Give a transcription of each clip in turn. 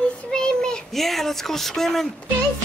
Daddy swimming. Yeah, let's go swimming. This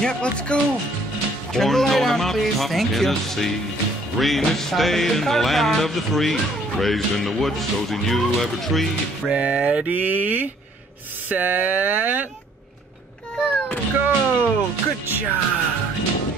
Yep, let's go. Turn Born the light on on, mountain please. top Thank you. Tennessee. Green estate in the land park. of the free. Raised in the woods, so he knew every tree. Ready, set, go. go. Good job.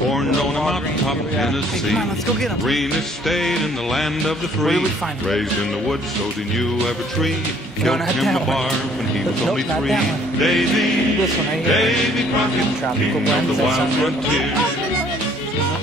Born on a Walgreens, mountain top here. Hey, Tennessee. come on, let's go get 'em. Green estate in the land of the Where free. did we find 'em? Raised in the woods, so he knew every tree. No, Built not him one. bar when he was Nope, only three. Davy, This one right here. Davy Crockett, king of the wild frontier.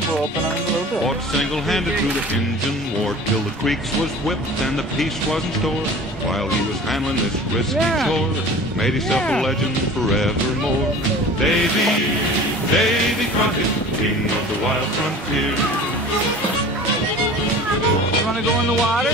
We'll open them a little bit. Fought single-handed through the Injun War till the creeks was whipped and the peace wasn't stored. While he was handling this risky Yeah. chore, made himself Yeah. a legend forevermore. Davy, Davy Crockett, king of the wild frontier. You want to go in the water?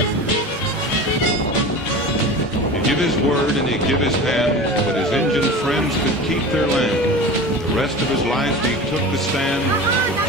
He give his word and he give his hand, but his Injun friends could keep their land. The rest of his life he took the stand.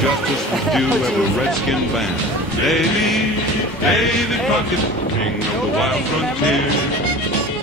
Justice was due every redskin band. Davy, Davy Crockett, king of the wild frontier.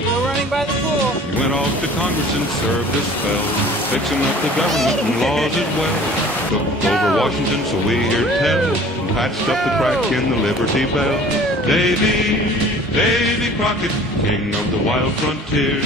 No running by the pool. He went off to Congress and served a spell, fixing up the government and laws as well. Took over Washington, so we hear tell, patched up the crack in the Liberty Bell. Davy, Davy Crockett, king of the wild frontier.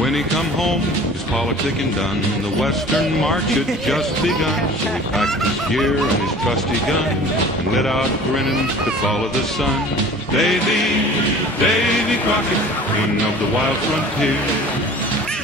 When he come home, his politicking done. The Western March had just begun. So he packed his gear and his trusty gun and lit out grinning to follow the sun. Davy, Davy Crockett, king of the wild frontier.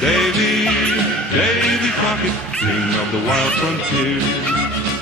Davy, Davy Crockett, king of the wild frontier.